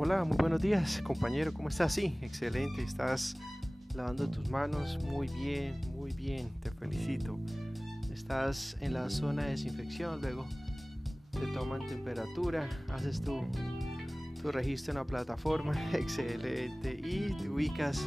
Hola, muy buenos días, compañero. ¿Cómo estás? Sí, excelente. Estás lavando tus manos muy bien, muy bien. Te felicito. Estás en la zona de desinfección, luego te toman temperatura, haces tu, tu registro en la plataforma, excelente. Y te ubicas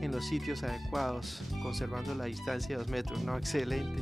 en los sitios adecuados, conservando la distancia de dos metros. No, excelente.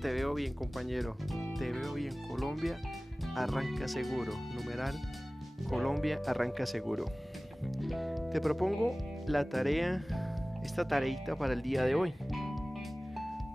Te veo bien, compañero. Te veo bien. Colombia arranca seguro. Numeral Colombia arranca seguro. Te propongo la tarea, esta tareita para el día de hoy.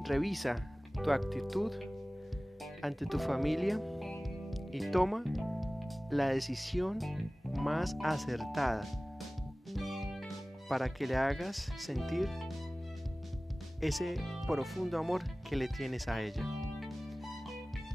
Revisa tu actitud ante tu familia y toma la decisión más acertada para que le hagas sentir ese profundo amor que le tienes a ella.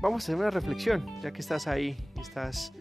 Vamos a hacer una reflexión, ya que estás ahí, estás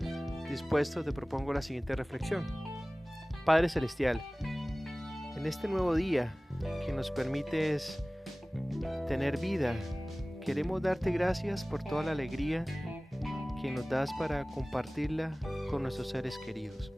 dispuesto, te propongo la siguiente reflexión. Padre Celestial, en este nuevo día que nos permites tener vida, queremos darte gracias por toda la alegría que nos das para compartirla con nuestros seres queridos.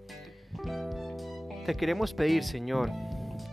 Te queremos pedir, Señor,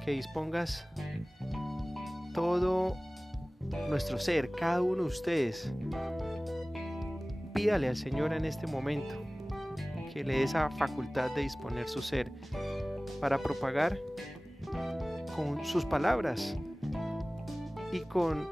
que dispongas todo nuestro ser, cada uno de ustedes. Pídale al Señor en este momento que le dé esa facultad de disponer su ser para propagar con sus palabras y con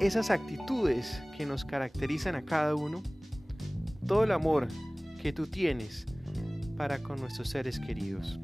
esas actitudes que nos caracterizan a cada uno, todo el amor que tú tienes para con nuestros seres queridos.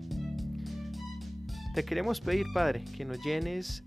Te queremos pedir, Padre, que nos llenes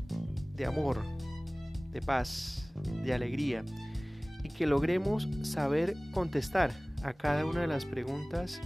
de amor, de paz, de alegría y que logremos saber contestar a cada una de las preguntas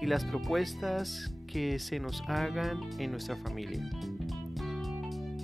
y las propuestas que se nos hagan en nuestra familia.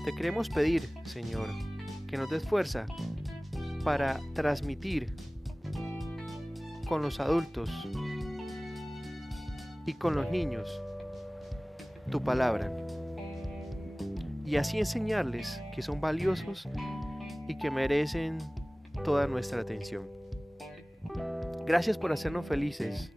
Te queremos pedir, Señor, que nos des fuerza para transmitir con los adultos y con los niños tu palabra. Y así enseñarles que son valiosos y que merecen toda nuestra atención. Gracias por hacernos felices.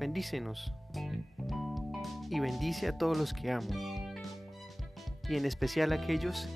Bendícenos. Y bendice a todos los que aman. Y en especial a aquellos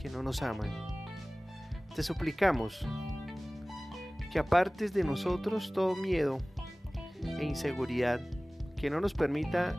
que no nos aman. Te suplicamos que apartes de nosotros todo miedo e inseguridad que no nos permita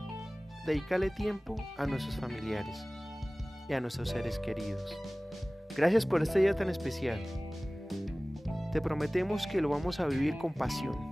dedicarle tiempo a nuestros familiares y a nuestros seres queridos. Gracias por este día tan especial. Te prometemos que lo vamos a vivir con pasión,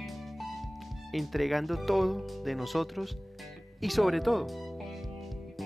entregando todo de nosotros y sobre todo,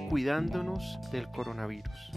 cuidándonos del coronavirus.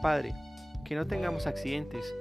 Padre, que no tengamos accidentes,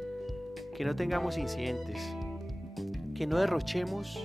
que no tengamos incidentes, que no derrochemos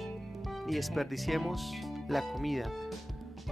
ni desperdiciemos la comida,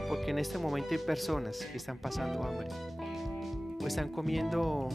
porque en este momento hay personas que están pasando hambre o están comiendo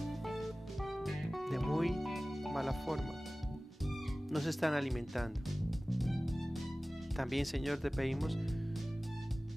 de muy mala forma, no se están alimentando. También, Señor, te pedimos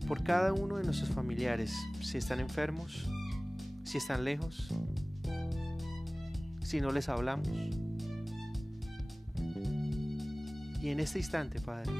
por cada uno de nuestros familiares, si están enfermos, si están lejos, si no les hablamos. Y en este instante, Padre,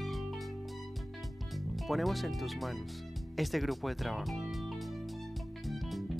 ponemos en tus manos este grupo de trabajo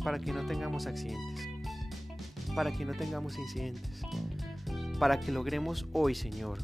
para que no tengamos accidentes, para que no tengamos incidentes, para que logremos hoy, Señor,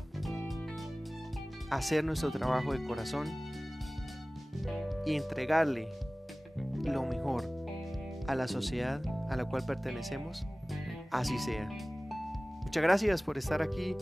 hacer nuestro trabajo de corazón y entregarle lo mejor a la sociedad a la cual pertenecemos, así sea. Muchas gracias por estar aquí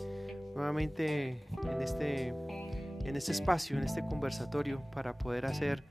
nuevamente en este, en este espacio, en este conversatorio, para poder hacer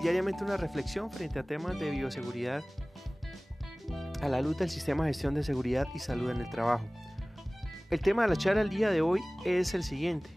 diariamente una reflexión frente a temas de bioseguridad a la luz del sistema de gestión de seguridad y salud en el trabajo. El tema de la charla el día de hoy es el siguiente.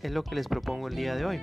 Es lo que les propongo el día de hoy.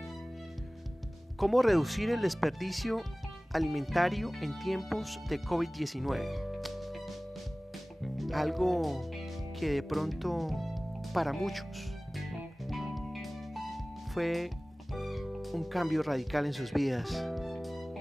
¿Cómo reducir el desperdicio alimentario en tiempos de COVID-19? Algo que de pronto para muchos fue un cambio radical en sus vidas,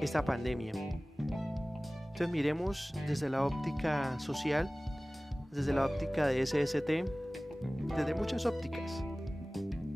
esta pandemia. Entonces miremos desde la óptica social desde la óptica de SST, desde muchas ópticas.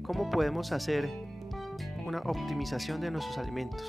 ¿Cómo podemos hacer una optimización de nuestros alimentos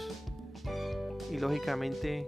y lógicamente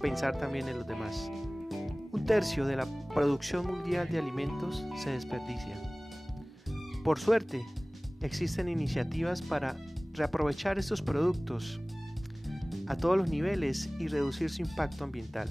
pensar también en los demás. Un tercio de la producción mundial de alimentos se desperdicia. Por suerte, existen iniciativas para reaprovechar estos productos a todos los niveles y reducir su impacto ambiental.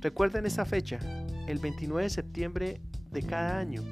Recuerden esta fecha, el 29 de septiembre de cada año.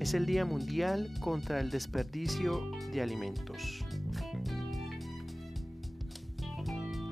Es el Día Mundial contra el Desperdicio de Alimentos.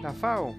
La FAO.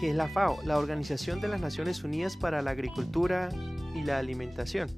¿Qué es la FAO? La Organización de las Naciones Unidas para la Agricultura y la Alimentación.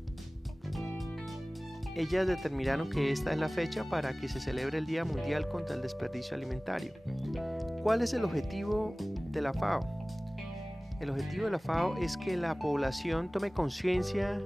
Ellas determinaron que esta es la fecha para que se celebre el Día Mundial contra el Desperdicio Alimentario. ¿Cuál es el objetivo de la FAO? El objetivo de la FAO es que la población tome conciencia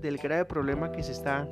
del grave problema que se está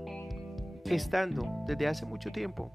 gestando desde hace mucho tiempo,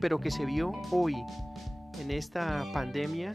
pero que se vio hoy en esta pandemia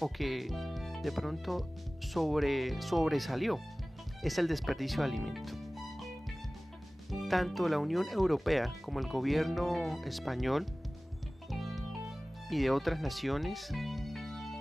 o que de pronto sobre, sobresalió es el desperdicio de alimento. Tanto la Unión Europea como el gobierno español y de otras naciones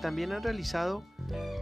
también han realizado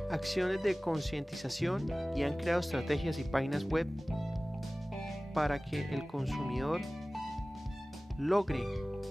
acciones de concientización y han creado estrategias y páginas web para que el consumidor logre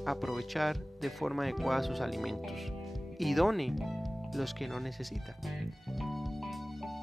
aprovechar de forma adecuada sus alimentos y done los que no necesita.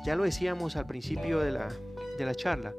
Ya lo decíamos al principio de la, de la charla,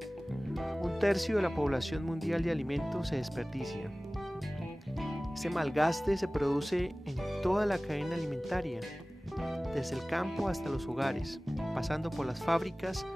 un tercio de la población mundial de alimentos se desperdicia. Este malgaste se produce en toda la cadena alimentaria, desde el campo hasta los hogares, pasando por las fábricas,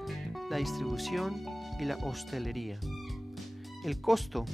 la distribución y la hostelería. El costo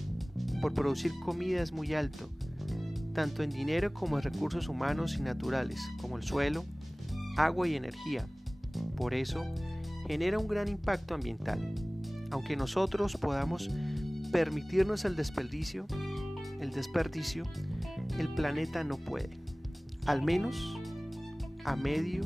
por producir comida es muy alto, tanto en dinero como en recursos humanos y naturales, como el suelo, agua y energía. Por eso, genera un gran impacto ambiental. Aunque nosotros podamos permitirnos el desperdicio, el desperdicio, el planeta no puede, al menos a medio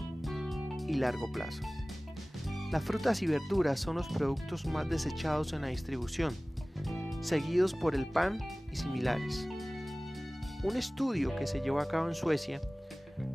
y largo plazo. Las frutas y verduras son los productos más desechados en la distribución seguidos por el pan y similares. Un estudio que se llevó a cabo en Suecia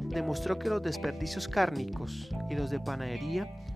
demostró que los desperdicios cárnicos y los de panadería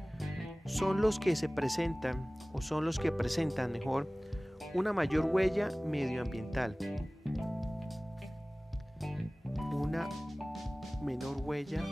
son los que se presentan o son los que presentan mejor una mayor huella medioambiental. Una menor huella,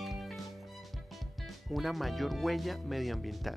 una mayor huella medioambiental.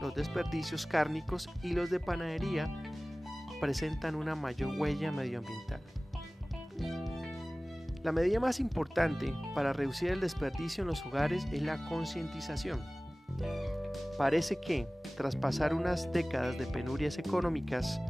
Los desperdicios cárnicos y los de panadería presentan una mayor huella medioambiental. La medida más importante para reducir el desperdicio en los hogares es la concientización. Parece que, tras pasar unas décadas de penurias económicas,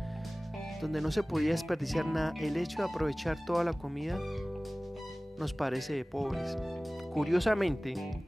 donde no se podía desperdiciar nada, el hecho de aprovechar toda la comida nos parece de pobres. Curiosamente,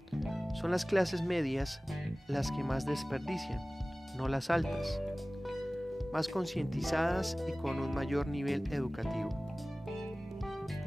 son las clases medias las que más desperdician, no las altas más concientizadas y con un mayor nivel educativo.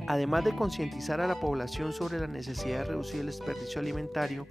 Además de concientizar a la población sobre la necesidad de reducir el desperdicio alimentario,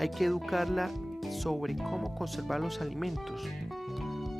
hay que educarla sobre cómo conservar los alimentos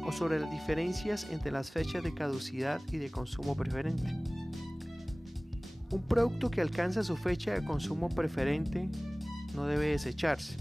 o sobre las diferencias entre las fechas de caducidad y de consumo preferente. Un producto que alcanza su fecha de consumo preferente no debe desecharse,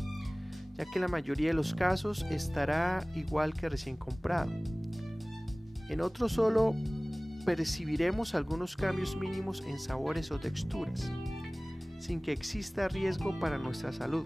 ya que la mayoría de los casos estará igual que recién comprado. En otro solo percibiremos algunos cambios mínimos en sabores o texturas, sin que exista riesgo para nuestra salud.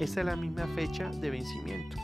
Esta es la misma fecha de vencimiento.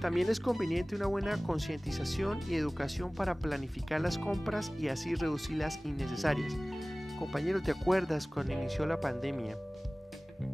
También es conveniente una buena concientización y educación para planificar las compras y así reducir las innecesarias. Compañero, ¿te acuerdas cuando inició la pandemia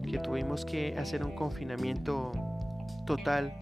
que tuvimos que hacer un confinamiento total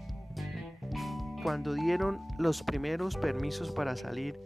cuando dieron los primeros permisos para salir,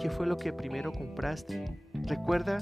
¿qué fue lo que primero compraste? ¿Recuerda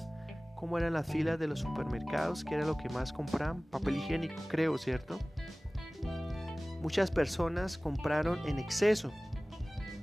cómo eran las filas de los supermercados? ¿Qué era lo que más compraban? Papel higiénico, creo, ¿cierto? Muchas personas compraron en exceso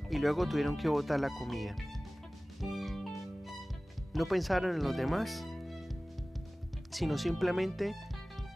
y luego tuvieron que botar la comida. No pensaron en los demás, sino simplemente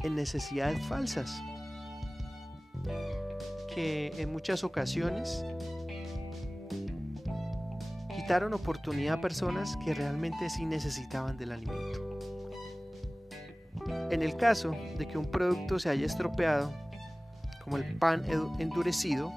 en necesidades falsas que en muchas ocasiones quitaron oportunidad a personas que realmente sí necesitaban del alimento. En el caso de que un producto se haya estropeado, como el pan endurecido,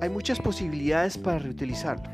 hay muchas posibilidades para reutilizarlo.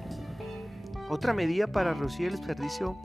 Otra medida para reducir el desperdicio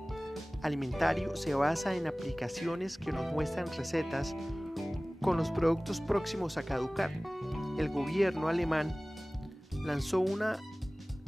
alimentario se basa en aplicaciones que nos muestran recetas con los productos próximos a caducar. El gobierno alemán lanzó una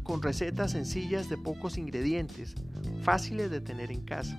con recetas sencillas de pocos ingredientes, fáciles de tener en casa.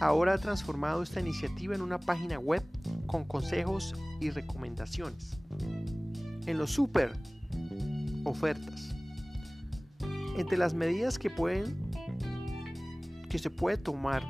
Ahora ha transformado esta iniciativa en una página web con consejos y recomendaciones. En los super ofertas. Entre las medidas que pueden que se puede tomar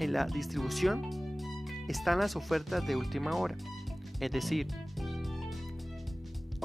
en la distribución están las ofertas de última hora, es decir,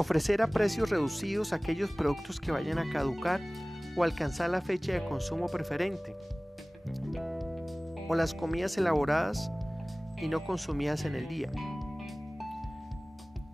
ofrecer a precios reducidos aquellos productos que vayan a caducar o alcanzar la fecha de consumo preferente, o las comidas elaboradas y no consumidas en el día.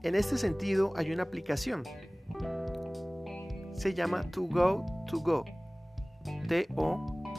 En este sentido hay una aplicación. Se llama To Go To Go. T-O-G-O-O-D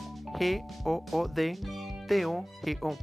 T-O-G-O.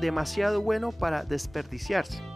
Demasiado bueno para desperdiciarse.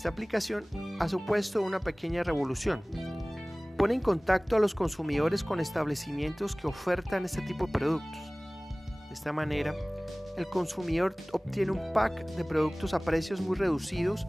Esta aplicación ha supuesto una pequeña revolución. Pone en contacto a los consumidores con establecimientos que ofertan este tipo de productos. De esta manera, el consumidor obtiene un pack de productos a precios muy reducidos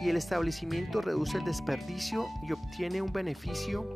y el establecimiento reduce el desperdicio y obtiene un beneficio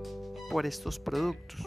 por estos productos.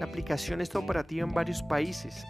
La aplicación está operativa en varios países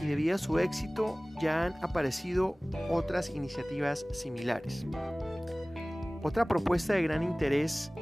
y debido a su éxito ya han aparecido otras iniciativas similares. Otra propuesta de gran interés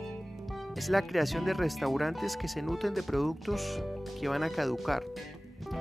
es la creación de restaurantes que se nutren de productos que van a caducar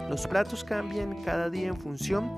los platos cambian cada día en función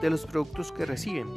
de los productos que reciben.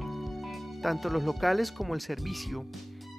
Tanto los locales como el servicio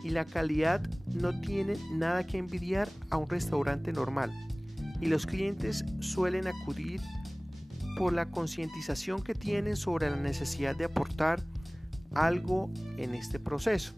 y la calidad no tienen nada que envidiar a un restaurante normal y los clientes suelen acudir por la concientización que tienen sobre la necesidad de aportar algo en este proceso.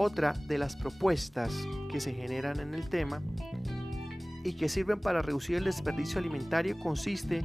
Otra de las propuestas que se generan en el tema y que sirven para reducir el desperdicio alimentario consiste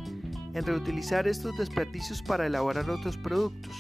en reutilizar estos desperdicios para elaborar otros productos.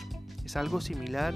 Es algo similar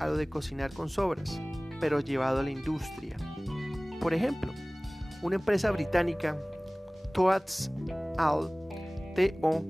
a lo de cocinar con sobras, pero llevado a la industria. Por ejemplo, una empresa británica, Toads Al, T-O-A-S-T-A-L-E,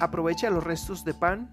aprovecha los restos de pan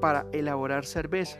para elaborar cerveza.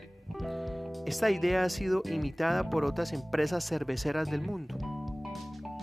Esta idea ha sido imitada por otras empresas cerveceras del mundo.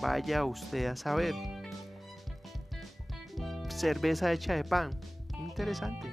Vaya usted a saber. Cerveza hecha de pan. Interesante.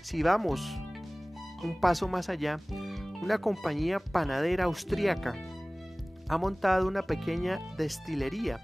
Si vamos un paso más allá, una compañía panadera austríaca ha montado una pequeña destilería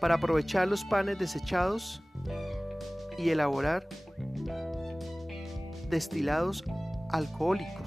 para aprovechar los panes desechados y elaborar destilados alcohólicos.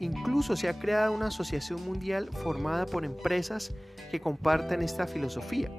Incluso se ha creado una asociación mundial formada por empresas que comparten esta filosofía.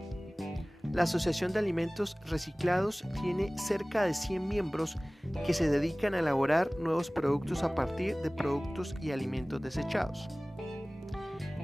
La Asociación de Alimentos Reciclados tiene cerca de 100 miembros que se dedican a elaborar nuevos productos a partir de productos y alimentos desechados.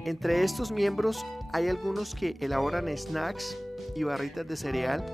Entre estos miembros hay algunos que elaboran snacks y barritas de cereal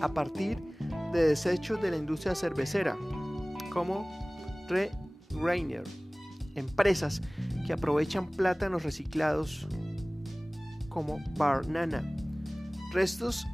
a partir de desechos de la industria cervecera, como Re Rainer empresas que aprovechan plátanos reciclados como Barnana, restos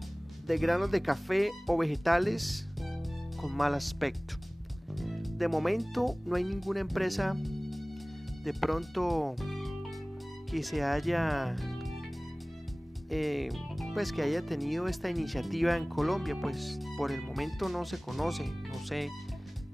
de granos de café o vegetales con mal aspecto. De momento no hay ninguna empresa de pronto que se haya eh, pues que haya tenido esta iniciativa en Colombia pues por el momento no se conoce no sé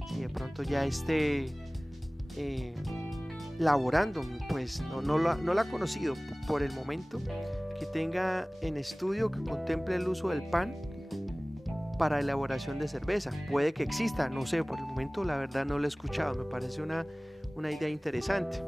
si de pronto ya esté eh, laborando, pues no, no, la, no la ha conocido por el momento, que tenga en estudio que contemple el uso del pan para elaboración de cerveza. Puede que exista, no sé, por el momento la verdad no lo he escuchado, me parece una, una idea interesante.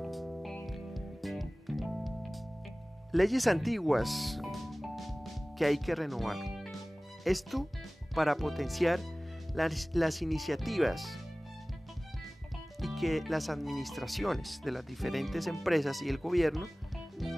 Leyes antiguas que hay que renovar. Esto para potenciar las, las iniciativas y que las administraciones de las diferentes empresas y el gobierno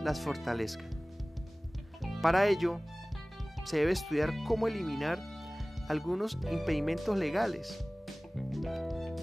las fortalezcan. Para ello, se debe estudiar cómo eliminar algunos impedimentos legales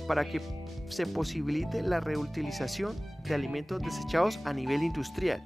para que se posibilite la reutilización de alimentos desechados a nivel industrial.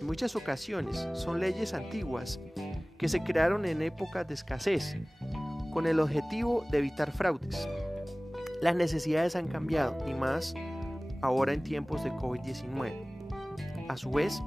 En muchas ocasiones son leyes antiguas que se crearon en épocas de escasez con el objetivo de evitar fraudes. Las necesidades han cambiado y más ahora en tiempos de COVID-19. A su vez,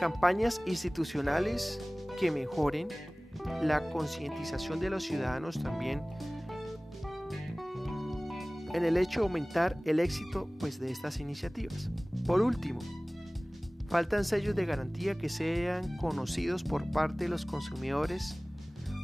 campañas institucionales que mejoren la concientización de los ciudadanos también en el hecho de aumentar el éxito pues, de estas iniciativas. Por último, faltan sellos de garantía que sean conocidos por parte de los consumidores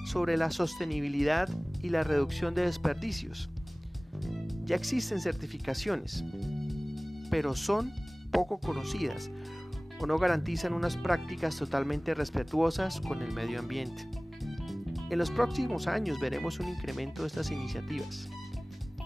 sobre la sostenibilidad y la reducción de desperdicios. Ya existen certificaciones, pero son poco conocidas o no garantizan unas prácticas totalmente respetuosas con el medio ambiente. En los próximos años veremos un incremento de estas iniciativas.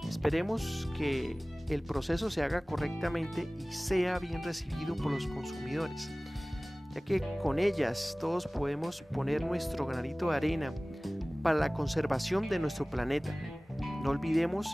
Esperemos que el proceso se haga correctamente y sea bien recibido por los consumidores, ya que con ellas todos podemos poner nuestro granito de arena para la conservación de nuestro planeta. No olvidemos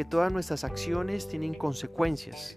que todas nuestras acciones tienen consecuencias.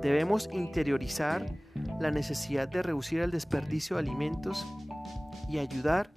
Debemos interiorizar la necesidad de reducir el desperdicio de alimentos y ayudar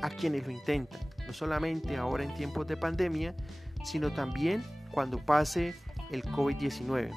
a quienes lo intentan, no solamente ahora en tiempos de pandemia, sino también cuando pase el COVID-19.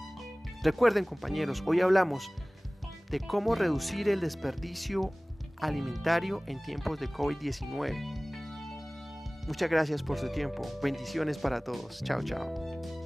Recuerden compañeros, hoy hablamos de cómo reducir el desperdicio alimentario en tiempos de COVID-19. Muchas gracias por su tiempo. Bendiciones para todos. Chao, chao.